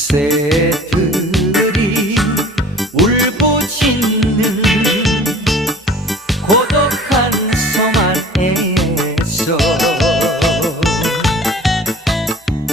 새들이 울부짖는 고독한 섬 안에서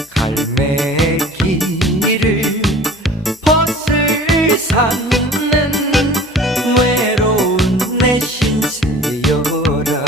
갈매기를 벗을 삼는 외로운 내 신세여라.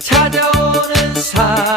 찾아오는 사람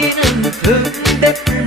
feeling the perfect